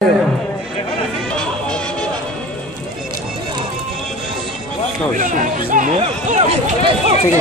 No,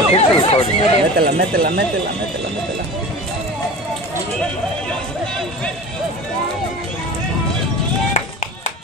picture recording. Métela, métela, métela, métela, métela.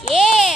Yeah.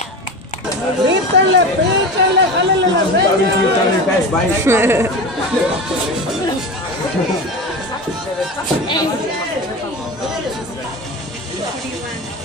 Grítale, píchale, jálele la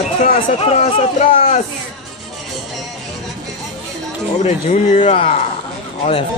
Atrás, atrás, atrás! Obra Junior! Olha!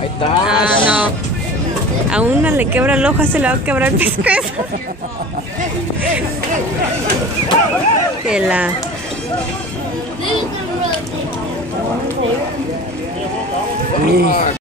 Aí tá! Ah, não! A una le quebra el ojo, se le va a quebrar el pescuezo. que la.